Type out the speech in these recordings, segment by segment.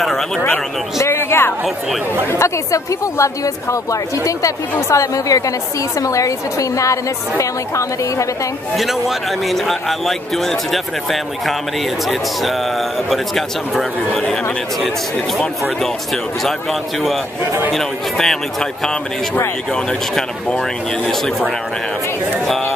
better. I look better on those. There you go. Hopefully. Okay, so people loved you as Paul Blart. Do you think that people who saw that movie are going to see similarities between that and this family comedy type of thing? You know what? I mean, I, I like doing. It's a definite family comedy. It's it's, uh, but it's got something for everybody. I mean, it's it's it's fun for adults too. Because I've gone to, uh, you know, family type comedies where Right. you go and they're just kind of boring and you, you sleep for an hour and a half. Uh,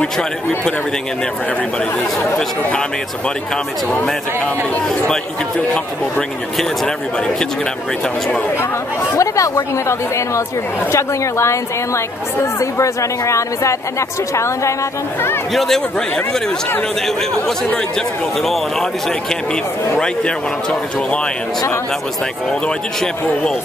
we try to we put everything in there for everybody. It's a physical comedy. It's a buddy comedy. It's a romantic comedy. But you can feel comfortable bringing your kids and everybody. Kids are gonna have a great time as well. Uh-huh. What about working with all these animals? You're juggling your lines and like the zebras running around. Was that an extra challenge, I imagine? You know, they were great. Everybody was, you know, it, it wasn't very difficult at all. And obviously, I can't be right there when I'm talking to a lion. So Uh-huh. that was thankful. Although I did shampoo a wolf.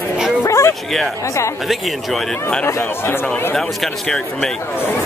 Really? Which, yeah. Okay. I think he enjoyed it. I don't know. I don't know. That was kind of scary for me.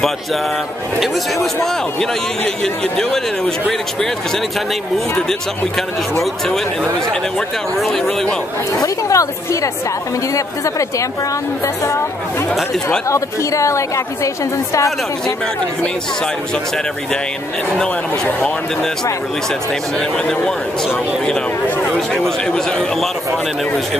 But uh, it was it was wild. You know, you, you, you, you do it, and it was a great experience because anytime they moved or did something, we kind of just wrote to it, and it was and it worked out really really well. What do you think about all this PETA stuff? I mean, do you think that, does that put a damper on this at all? Uh, is what? All the PETA like accusations and stuff. No, no, you because the American Humane Society was on set every day, and, and no animals were harmed in this. And they released that statement, and then there weren't. So you know, it was it was it was a, a lot of fun, and it was it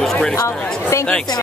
was a great Oh, experience. thank you Thanks. so much.